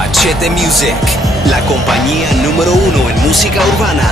Machete Music, la compañía número uno en música urbana,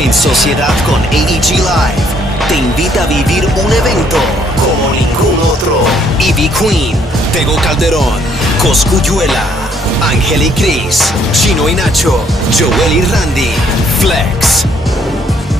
en sociedad con AEG Live, te invita a vivir un evento como ningún otro. Ivy Queen, Tego Calderón, Coscuyuela, Ángel y Cris, Chino y Nacho, Joel y Randy, Flex.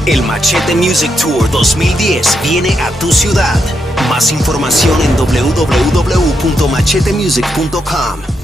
El Machete Music Tour 2010 viene a tu ciudad. Más información en www.machetemusic.com.